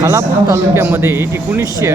खालापूर तालुक्यामध्ये एकोणीसशे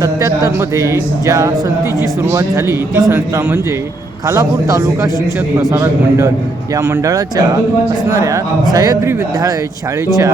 सत्याहत्तरमध्ये ज्या संस्थेची सुरुवात झाली ती संस्था म्हणजे खालापूर तालुका शिक्षक प्रसारक मंडळ. या मंडळाच्या असणाऱ्या सह्याद्री विद्यालय शाळेच्या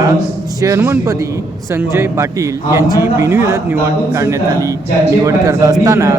चेअरमनपदी संजय पाटील यांची बिनविरोध निवड करण्यात आली. निवड करत असताना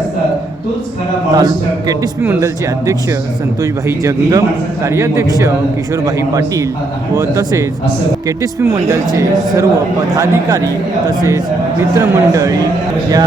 तालु के टी पी मंडलचे अध्यक्ष संतोषभाई जंगम कार्याध्यक्ष किशोरभाई पाटील व तसेच के टी पी मंडलचे सर्व पदाधिकारी तसेच मित्रमंडळी या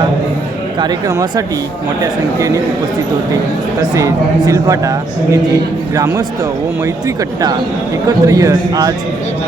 कार्यक्रमासाठी मोठ्या संख्येने उपस्थित होते. तसेच सिलफाटा येथे ग्रामस्थ व मैत्री कट्टा एकत्र येत आज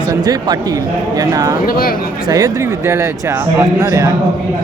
संजय पाटील यांना सह्याद्री विद्यालयाच्या असणाऱ्या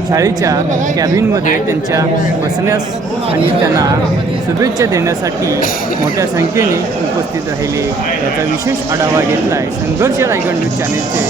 शाळेच्या कॅबिनमध्ये त्यांच्या बसण्यास आणि त्यांना शुभेच्छा देण्यासाठी मोठ्या संख्येने उपस्थित राहिले. याचा विशेष आढावा घेतला आहे संघर्ष रायगड न्यूज चॅनेलचे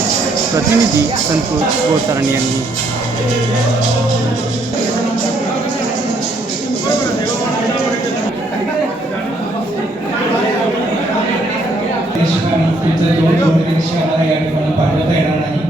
प्रतिनिधी संतोष गोतारणी यांनी. शिवाय तुमचं दोन किलोमीटर आम्हाला या ठिकाणी पाठवता येणार नाही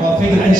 कॉफी ठिकाणी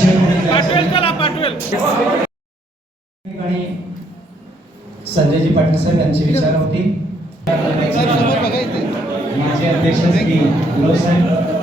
संजयजी पाटील साहेब यांचे विचार होते माझे अध्यक्ष श्री गुरव साहेब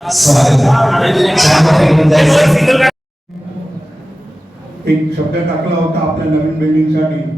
स्वागत एक शब्द टाकला होता आपल्या नवीन बिल्डिंगसाठी.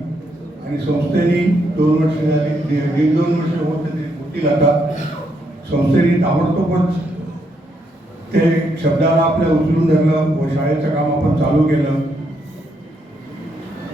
आणि संस्थेने दोन वर्ष झाली दीड दोन वर्ष होत ते होतील आता. संस्थेने ताबडतोबच ते शब्दाला आपल्या उचलून धरलं व शाळेचं काम आपण चालू केलं.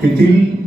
येथील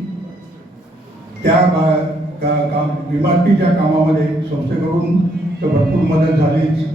त्या का- का- काम इमारतीच्या कामामध्ये संस्थेकडून तर भरपूर मदत झालीच.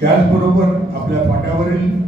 त्याचबरोबर आपल्या पाट्यावरील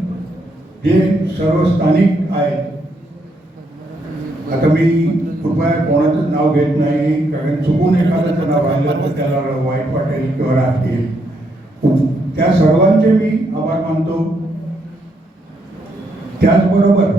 जे सर्व स्थानिक आहेत आता मी कृपया कोणाचं नाव घेत नाही कारण चुकून एखाद्याचं नाव राहिलं तर त्याला वाईट वाटेल किंवा राहतील त्या सर्वांचे मी आभार मानतो. त्याचबरोबर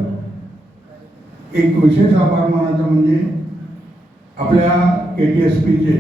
एक विशेष आभार मानायचा म्हणजे आपल्या के टी एस पीचे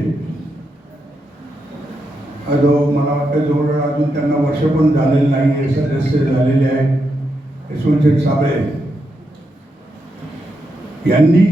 जो मला वाटतं जवळ अजून त्यांना वर्ष पण झालेलं नाही हे सदस्य झालेले आहेत यशवंत साबळे यांनी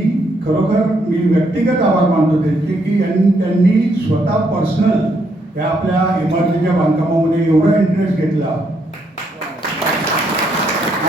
खरोखर मी व्यक्तिगत आभार मानतो त्यांचे की त्यांनी स्वतः पर्सनल या आपल्या इमारतीच्या बांधकामामध्ये एवढा इंटरेस्ट घेतला.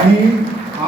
आणि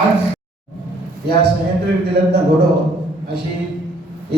आज या सह्याद्री विद्यालयातनं घडव अशी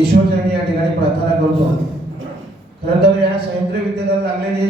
ईश्वरचरणी या ठिकाणी प्रार्थना करतो. खरं तर या सह्याद्री विद्यालयाला लागलेले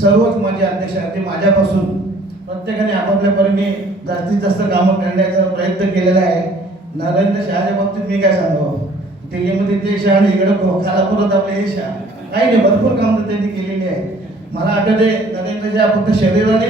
सर्वच माझे अध्यक्ष ते माझ्यापासून प्रत्येकाने आपापल्या परीने जास्तीत जास्त कामं करण्याचा प्रयत्न केलेला आहे. नरेंद्र शहाच्या बाबतीत मी काय सांगावं दिल्लीमध्ये ते शहा आणि इकडे खालापुरात आपले हे म्हणजे काही नाही भरपूर कामं त्यांनी केलेली आहे मला आठवते नरेंद्र फक्त शरीराने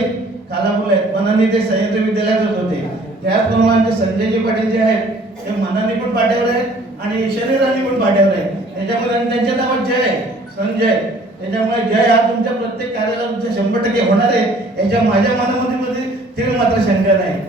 खालापूर आहेत मनाने ते सह्याद्री विद्यालयातच होते. त्याचप्रमाणे संजयजी पाटील जे आहेत ते मनाने पण पाठ्यावर आहेत आणि शरीराने पण पाठ्यावर आहेत. त्याच्यामुळे त्यांच्या नावात जय आहे संजय. त्याच्यामुळे जय हा तुमच्या प्रत्येक कार्याला तुमच्या शंभर टक्के होणार आहे. याच्या माझ्या मनामध्ये मध्ये तीळ मात्र शंका नाही.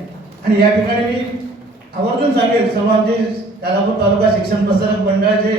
आणि या ठिकाणी मी आवर्जून सांगेल सर्व आमचे कालापूर तालुका शिक्षण प्रसारक मंडळाचे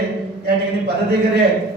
या ठिकाणी पदाधिकारी आहेत.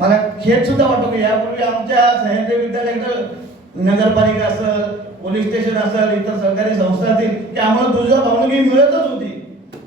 मला खेद सुद्धा वाटतो की यापूर्वी आमच्या सह्याद्री विद्यालयाकडं नगरपालिका असेल पोलीस स्टेशन असेल इतर सरकारी संस्था असतील की आम्हाला दुसऱ्या भावनगी मिळतच होती.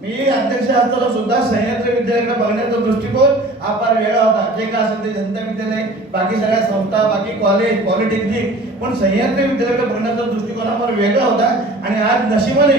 मी अध्यक्ष असताना सुद्धा सह्याद्री विद्यालयाकडे बघण्याचा दृष्टिकोन अपार वेगळा होता. जे काय असेल ते जनता विद्यालय बाकी सगळ्या संस्था बाकी कॉलेज पॉलिटेक्निक पण सह्याद्री विद्यालयाकडे बघण्याचा दृष्टिकोन अपार वेगळा होता. आणि आज नशिबाने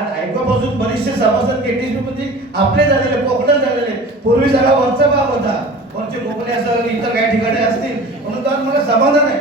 आज ऐकापासून बरेचसे सभासद केटीसी आपले झालेले कोकणात झालेले पूर्वी सगळा वरचा भाग होता. वरचे कोकणी असेल इतर काही ठिकाणी असतील म्हणून तर आज मला समाधान आहे.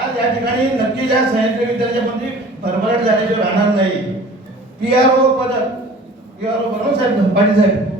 आज या ठिकाणी नक्की या सह्याद्री विद्यालयाच्या मध्ये भरभराट झाल्याशिवाय राहणार नाही. पी आर ओ पदक. बरोबर साहेब पाटील साहेब.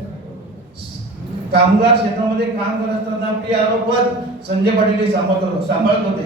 कामगार क्षेत्रामध्ये काम करत असताना पी आर पद संजय पाटील हे सांभाळत सांभाळत होते.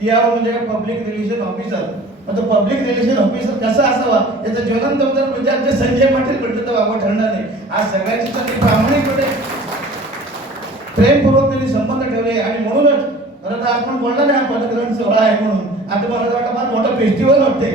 पी आर म्हणजे पब्लिक रिलेशन ऑफिसर आता पब्लिक रिलेशन ऑफिसर कसा असावा? याचं ज्वलंत उदाहरण म्हणजे आमचे संजय पाटील म्हटलं तर बाबा ठरणार नाही. आज सगळ्यांची त्यांनी प्रामाणिकपणे प्रेमपूर्वक त्यांनी संबंध ठेवले आणि म्हणूनच खरं तर आपण बोलणार नाही हा पदग्रहण सोहळा आहे म्हणून. आता मला वाटतं फार मोठं फेस्टिवल वाटते.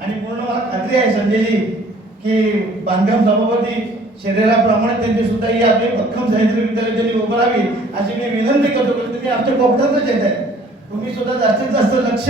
आणि पूर्ण मला खात्री आहे संजयजी की बांधकाम सभापती शरीराप्रमाणे त्यांची सुद्धा ही आपली भक्कम साहित्य विद्यालय त्यांनी उभं अशी मी विनंती करतो. की तुम्ही आमच्या कोकणातच येत आहे. तुम्ही सुद्धा जास्तीत जास्त लक्ष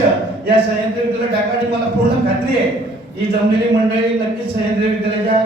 या सह्याद्री विद्यालय टाकाने मला पूर्ण खात्री आहे. ही जमलेली मंडळी नक्कीच सह्याद्री विद्यालयाच्या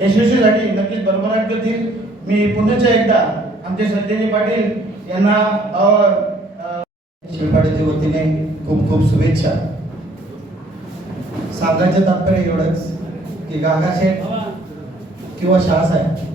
यशस्वीसाठी नक्कीच भरभराट करतील. मी पुन्हा एकदा आमचे संजयजी पाटील यांना शिलपाटीच्या वतीने खूप खूप शुभेच्छा. सांगायचं तात्पर्य एवढंच. की गागाशेठ किंवा शाहसाहेब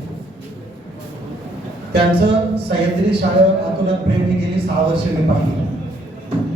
त्यांचं सह्याद्री शाळेवर अतुलत प्रेम मी गेली सहा वर्ष मी पाहिली.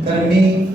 कारण मी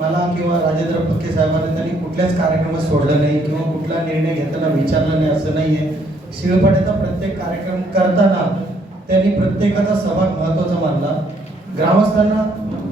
मला किंवा राजेंद्र फक्के साहेबांना त्यांनी कुठल्याच कार्यक्रमात सोडलं नाही किंवा कुठला निर्णय घेताना विचारला नाही असं नाहीये. शिवपाड्याचा प्रत्येक कार्यक्रम करताना त्यांनी प्रत्येकाचा सहभाग महत्त्वाचा मानला. ग्रामस्थांना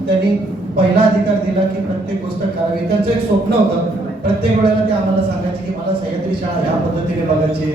त्यांनी पहिला अधिकार दिला की प्रत्येक गोष्ट करावी. त्यांचं एक स्वप्न होतं. प्रत्येक वेळेला ते आम्हाला सांगायचे की मला सह्याद्री शाळा ह्या पद्धतीने बघायची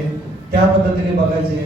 त्या पद्धतीने बघायची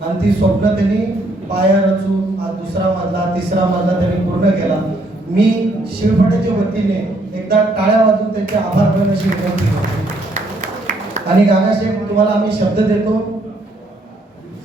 आणि ती स्वप्न त्यांनी पाया रचून हा दुसरा मजला तिसरा मजला त्यांनी पूर्ण केला. मी शिवपाड्याच्या वतीने एकदा टाळ्या वाजून त्यांचे आभार करण्याची विनंती करतो. आणि गागाशेठ तुम्हाला आम्ही शब्द देतो.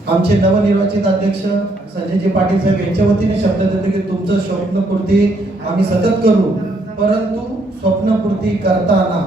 आमचे नवनिर्वाचित अध्यक्ष संजयजी पाटील साहेब यांच्या वतीने शब्द देतो की तुमचं स्वप्नपूर्ती आम्ही सतत करू परंतु स्वप्नपूर्ती करताना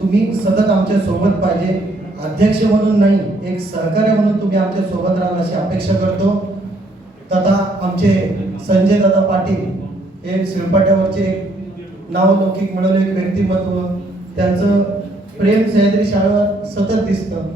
तुम्ही सतत आमच्यासोबत पाहिजे. अध्यक्ष म्हणून नाही एक सहकार्य म्हणून तुम्ही आमच्यासोबत राहाल अशी अपेक्षा करतो. तथा आमचे संजय दादा पाटील हे शिळपाट्यावरचे एक नावलौकिक मिळवले एक व्यक्तिमत्व त्यांचं प्रेम सह्याद्री शाळेवर सतत दिसतं.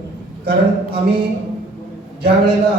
कारण आम्ही ज्या वेळेला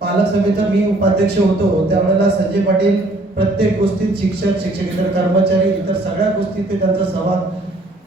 पालक सभेचा मी उपाध्यक्ष होतो त्यावेळेला संजय पाटील प्रत्येक गोष्टीत शिक्षक शिक्षकेतर कर्मचारी इतर सगळ्या गोष्टीत ते त्यांचा सहभाग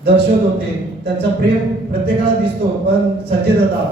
दर्शवत होते. त्यांचा प्रेम प्रत्येकाला दिसतो पण संजय दादा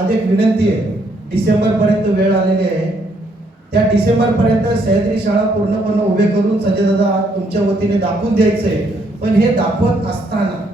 आज एक विनंती आहे. डिसेंबर पर्यंत वेळ आलेली आहे. त्या डिसेंबर पर्यंत सह्याद्री शाळा पूर्णपणे उभे करून संजय दादा तुमच्या वतीने दाखवून द्यायचंय. पण हे दाखवत असताना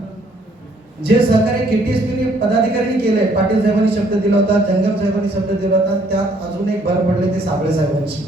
जे सहकार्य केटीएसपीने पदाधिकाऱ्यांनी केलंय पाटील साहेबांनी शब्द दिला होता जंगम साहेबांनी शब्द दिला होता त्यात अजून एक भर पडले ते साबळे साहेबांची.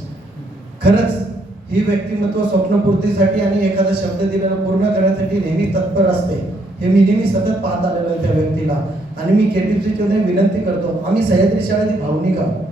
खरंच ही व्यक्तिमत्व स्वप्नपूर्तीसाठी आणि एखादा शब्द दिलेला पूर्ण करण्यासाठी नेहमी तत्पर असते. हे मी नेहमी सतत पाहत आलेलो आहे त्या व्यक्तीला. आणि मी केटीएसपीची विनंती करतो आम्ही सह्याद्री शाळेतील भावनिक आहोत.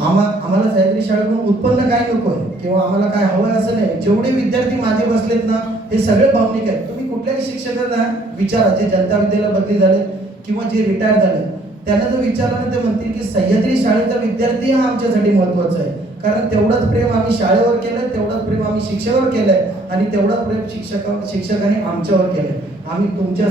आम्हा आम्हाला सह्याद्री शाळेकडून उत्पन्न काय नको आहे किंवा आम्हाला काय हवं असं नाही. जेवढे विद्यार्थी माझे बसलेत ना हे सगळे भावनिक आहेत. तुम्ही कुठल्याही शिक्षकांना विचारा जे जनता विद्यालय बदली झाले किंवा जे रिटायर झाले त्यांना जर विचारलं ते म्हणतील की सह्याद्री शाळेचा विद्यार्थी हा आमच्यासाठी महत्त्वाचा आहे. कारण तेवढंच प्रेम आम्ही शाळेवर केलंय तेवढंच प्रेम आम्ही शिक्षकावर केलंय आणि तेवढंच प्रेम शिक्षक शिक्षकांनी आमच्यावर केलंय. आम्ही तुमच्या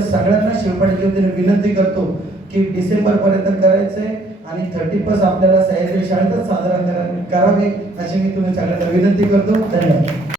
सगळ्यांना शिवपाटीच्या वतीने विनंती करतो की डिसेंबर पर्यंत करायचंय आणि थर्टी फर्स्ट आपल्याला सह्याद्री शाळेतच साजरा करा करावे अशी मी तुम्ही सगळ्यांना विनंती करतो. धन्यवाद.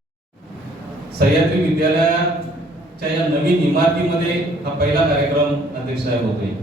सह्याद्री विद्यालयाच्या या नवीन इमारतीमध्ये हा पहिला कार्यक्रम अध्यक्ष साहेब होते.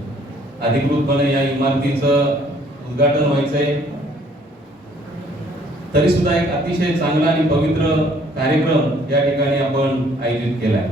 अधिकृतपणे या इमारतीचं उद्घाटन व्हायचंय. तरी सुद्धा एक अतिशय चांगला आणि पवित्र कार्यक्रम या ठिकाणी आपण आयोजित केलाय.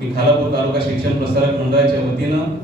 मी खालापूर तालुका शिक्षण प्रसारक मंडळाच्या वतीनं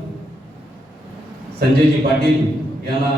संजयजी पाटील यांना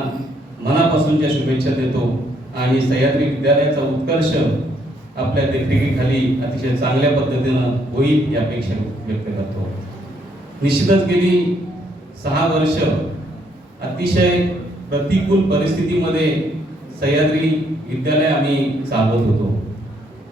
मनापासूनच्या शुभेच्छा देतो आणि सह्याद्री विद्यालयाचा उत्कर्ष आपल्या देखरेखीखाली अतिशय चांगल्या पद्धतीनं होईल या अपेक्षा व्यक्त करतो. निश्चितच गेली सहा वर्ष अतिशय प्रतिकूल परिस्थितीमध्ये सह्याद्री विद्यालय आम्ही चालवत होतो.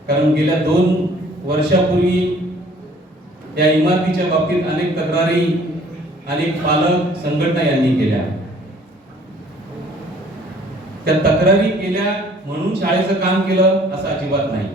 कारण गेल्या दोन वर्षापूर्वी या इमारतीच्या बाबतीत अनेक तक्रारी अनेक पालक संघटना यांनी केल्या. त्या तक्रारी केल्या म्हणून शाळेचं काम केलं असं अजिबात नाही.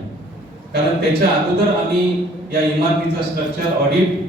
कारण त्याच्या अगोदर आम्ही या इमारतीचं स्ट्रक्चर ऑडिट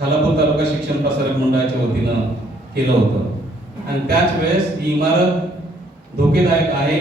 खालापूर तालुका शिक्षण प्रसारक मंडळाच्या वतीनं केलं होतं. आणि त्याच वेळेस ही इमारत धोकेदायक आहे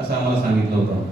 असं आम्हाला सांगितलं होतं.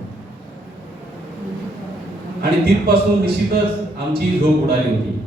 आणि तिथपासून निश्चितच आमची झोप उडाली होती.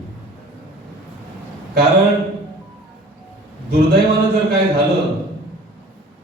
कारण दुर्दैवानं जर काय झालं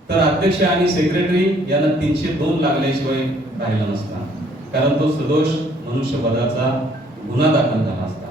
तर अध्यक्ष आणि सेक्रेटरी यांना तीनशे दोन लागल्याशिवाय राहिला नसता. कारण तो सदोष मनुष्यवधाचा गुन्हा दाखल झाला असता.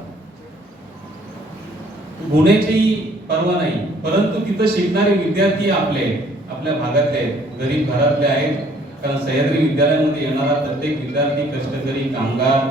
गुन्ह्याचीही पर्वा नाही परंतु तिथं शिकणारे विद्यार्थी आपले आपल्या भागातले आहेत, गरीब घरातले आहेत. कारण सह्याद्री विद्यालयामध्ये येणारा प्रत्येक विद्यार्थी कष्टकरी कामगार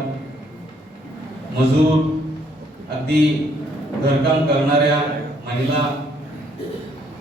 मजूर अगदी घरकाम करणाऱ्या महिला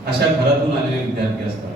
अशा घरातून आलेले विद्यार्थी असतात.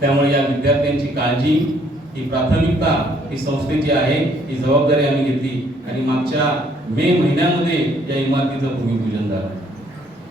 त्यामुळे या विद्यार्थ्यांची काळजी ही प्राथमिकता ही संस्थेची आहे ही जबाबदारी आम्ही घेतली. आणि मागच्या मे महिन्यामध्ये या इमारतीचं भूमिपूजन झालं.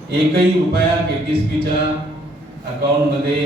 एकही रुपया केटीएसपीच्या अकाउंटमध्ये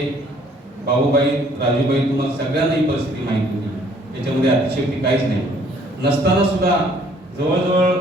भाऊबाई राजूबाई तुम्हाला सगळ्यांना ही परिस्थिती माहिती होती त्याच्यामध्ये अतिशयोक्ती काहीच नाही. नसताना सुद्धा जवळजवळ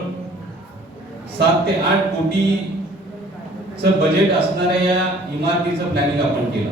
सात ते आठ कोटीचं बजेट असणाऱ्या या इमारतीचं प्लॅनिंग आपण केलं.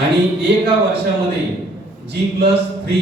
आणि एका वर्षामध्ये जी प्लस थ्री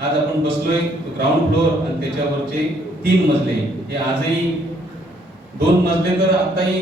आज आपण बसलोय ग्राउंड फ्लोअर आणि त्याच्यावरचे तीन मजले. हे आजही दोन मजले तर आताही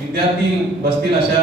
विद्यार्थी बसतील अशा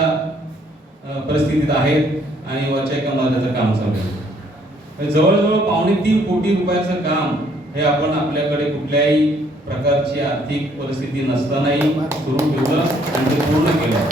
परिस्थितीत आहेत आणि वरच्या एका मजल्याचं काम चालू आहे. जवळजवळ पावणे तीन कोटी रुपयाचं काम हे आपण आपल्याकडे कुठल्याही प्रकारची आर्थिक परिस्थिती नसतानाही सुरू ठेवलं आणि ते पूर्ण केलं.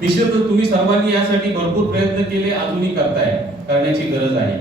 निश्चित तुम्ही सर्वांनी यासाठी भरपूर प्रयत्न केले अजूनही करताय करण्याची गरज आहे.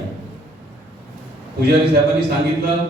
पुजारी साहेबांनी सांगितलं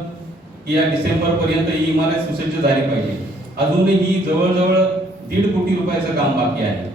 की या डिसेंबर पर्यंत ही इमारत सुसज्ज झाली पाहिजे. अजूनही जवळजवळ दीड कोटी रुपयाचं काम बाकी आहे.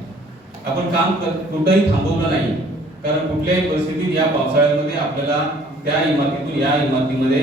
आपण काम कुठंही थांबवलं नाही. कारण कुठल्याही परिस्थितीत या पावसाळ्यामध्ये आपल्याला त्या इमारतीतून या इमारतीमध्ये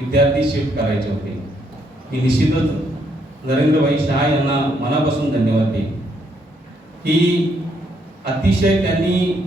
विद्यार्थी शिफ्ट करायचे होते. मी निश्चितच नरेंद्रभाई शहा यांना मनापासून धन्यवाद देईन. की अतिशय त्यांनी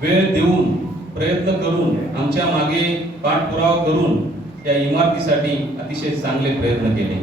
वेळ देऊन प्रयत्न करून आमच्या मागे पाठपुरावा करून त्या इमारतीसाठी अतिशय चांगले प्रयत्न केले.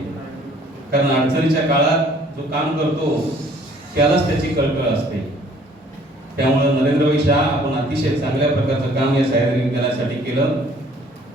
कारण अडचणीच्या काळात जो काम करतो त्यालाच त्याची कळकळ असते. त्यामुळे नरेंद्रभाई शहा आपण अतिशय चांगल्या प्रकारचं काम या सह्याद्री विद्यालयासाठी केलं.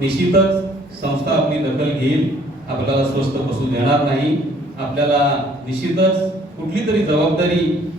निश्चितच संस्था आपली दखल घेईल. आपल्याला स्वस्त बसू देणार नाही. आपल्याला निश्चितच कुठली तरी जबाबदारी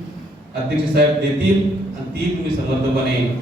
अध्यक्ष साहेब देतील आणि ती तुम्ही समर्थपणे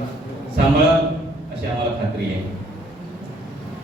सांभाळाल अशी आम्हाला खात्री आहे.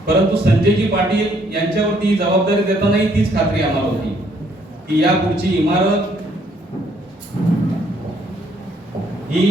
परंतु संजयजी पाटील यांच्यावरती जबाबदारी देतानाही तीच खात्री आम्हाला होती. की या पुढची इमारत ही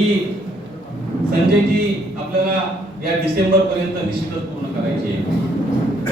संजयजी आपल्याला या डिसेंबर पर्यंत निश्चितच पूर्ण करायची आहे.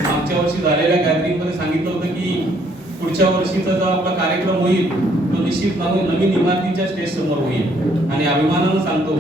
मागच्या वर्षी झालेल्या गॅदरिंगमध्ये सांगितलं होतं की पुढच्या वर्षीचा जो आपला कार्यक्रम होईल तो निश्चित नवीन नवीन इमारतीच्या स्टेज समोर होईल. आणि अभिमानानं सांगतो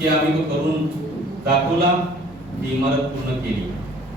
की आम्ही तो करून दाखवला ही इमारत पूर्ण केली.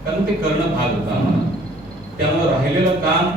कारण ते करणं भाग होतं आम्हाला. त्यामुळे राहिलेलं काम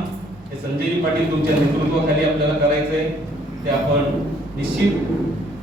हे संजयजी पाटील तुमच्या नेतृत्वाखाली आपल्याला करायचंय. ते आपण निश्चित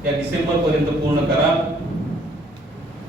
त्या डिसेंबर पर्यंत पूर्ण करा.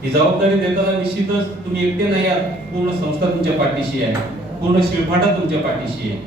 ही जबाबदारी देताना निश्चितच तुम्ही एकटे नाही आहात. पूर्ण संस्था तुमच्या पाठीशी आहे. पूर्ण शिळफाटा तुमच्या पाठीशी आहे.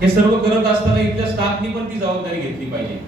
हे सर्व करत असताना इथल्या स्टाफनी पण ती जबाबदारी घेतली पाहिजे.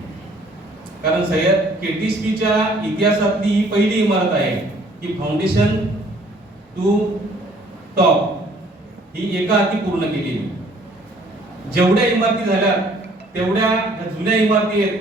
कारण सय्यद केटीसीच्या इतिहासातली ही पहिली इमारत आहे. की फाउंडेशन टू टॉप ही एका हाती पूर्ण केली जेवढ्या इमारती झाल्या तेवढ्या ह्या जुन्या इमारती आहेत.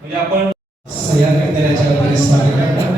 म्हणजे आपण सह्याद्री विद्यालयाच्या वतीने स्वागत करतो.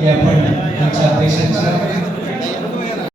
की आपण आमच्या अध्यक्षांच्या